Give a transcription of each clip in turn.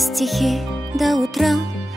стихи до утра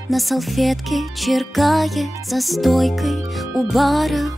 На салфетке черкает за стойкой у бара.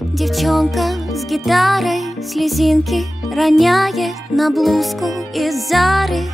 Девчонка с гитарой слезинки Роняет на блузку из Зары.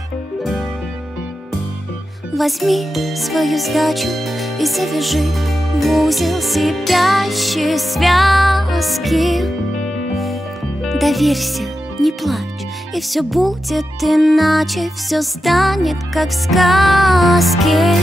Возьми свою сдачу и завяжи в узел сипящие связки. Доверься, не плачь, и все будет иначе Все станет, как в сказке.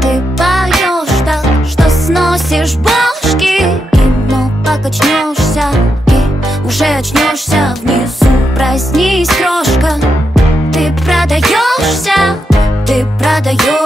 Ты поешь так, что сносишь башки И но покачнешься, и уже очнешься Внизу проснись, крошка Ты продаешься, ты продаешься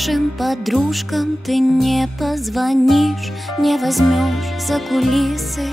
Бывшим подружкам ты не позвонишь, не возьмешь за кулисы.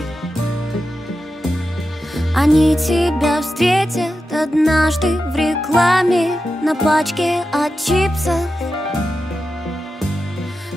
Они тебя встретят однажды в рекламе на пачке от чипсов.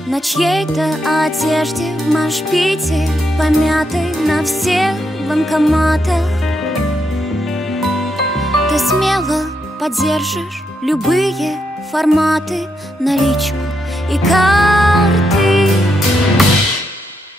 На чьей-то одежде в машпите, помятой на всех банкоматах. Ты смело поддержишь любые форматы, наличку и карты.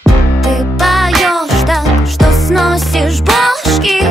Ты поешь так, что сносишь башки,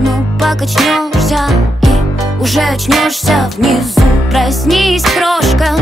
ну покачнешься, и уже очнешься внизу. Проснись, крошка,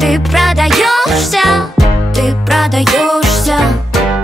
ты продаешься, ты продаешься,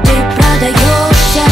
ты продаешься,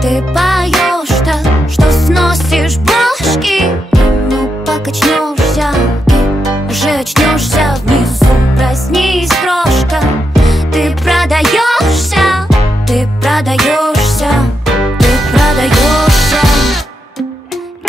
ты поешь так, что сносишь башки, ну покачнешься, продаешься, ты продаешься, ты продаешься.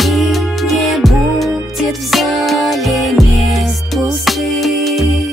И не будет в зале мест пустых.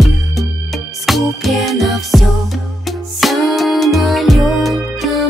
Скуплено все самолетом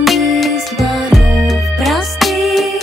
из дворов простых.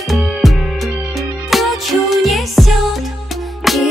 Прочь унесет и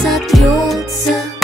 сотрется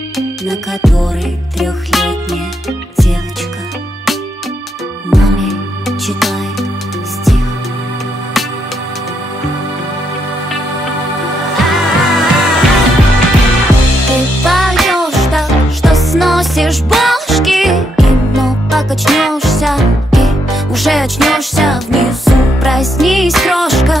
сносишь башки И но покачнешься, и уже очнешься. Внизу Проснись, крошка,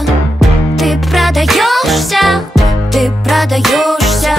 ты продаешься, ты продаешься,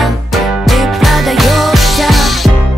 ты продаешься.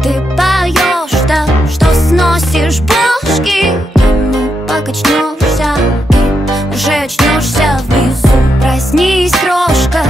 Ты поешь так, что сносишь башки И ну покачнешься, и уже очнешься. Внизу Проснись, крошка,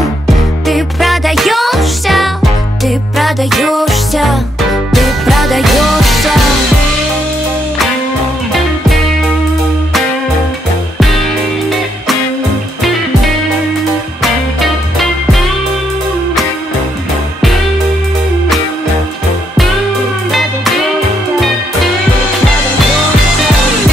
ты продаешься, ты продаешься